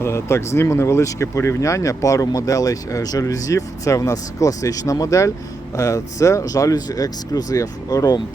Е, Так, зніму невеличке порівняння, пару моделей е, жалюзів. Це в нас класична модель, е, це жалюзі ексклюзив ромб.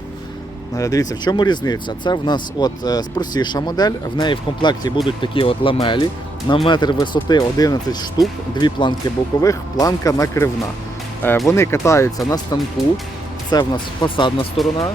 Дивіться, в чому різниця? Це в нас от простіша модель. В неї в комплекті будуть такі от ламелі на метр висоти 11 штук, дві планки бокових, планка накривна. Вони катаються на станку. Це в нас фасадна сторона.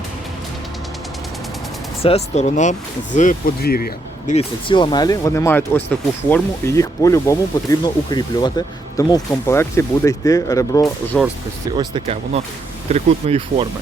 Це сторона з подвір'я. Дивіться, ці ламелі вони мають ось таку форму, і їх по-любому потрібно укріплювати. Тому в комплекті буде йти ребро жорсткості. Ось таке, воно трикутної форми.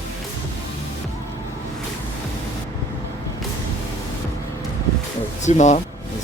Ціна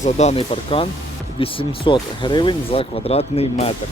за даний паркан 800 гривень за квадратний метр.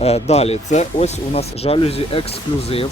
Е, Далі, це ось у нас жалюзі ексклюзив.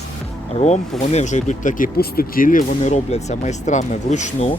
Ромб, вони вже йдуть такі пустотілі, вони робляться майстрами вручну.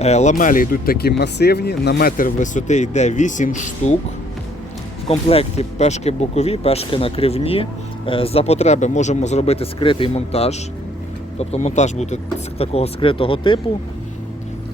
Е, Ламелі йдуть такі масивні, на метр висоти йде 8 штук. В комплекті пешки бокові, пешки накривні. Е, За потреби можемо зробити скритий монтаж. Тобто монтаж буде такого скритого типу,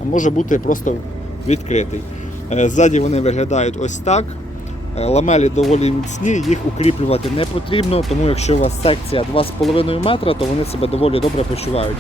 а може бути просто відкритий. Е, Ззаді вони виглядають ось так. Ламелі доволі міцні, їх укріплювати не потрібно, тому якщо у вас секція 2,5 метра, то вони себе доволі добре почувають.